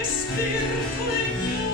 Espírito em mim.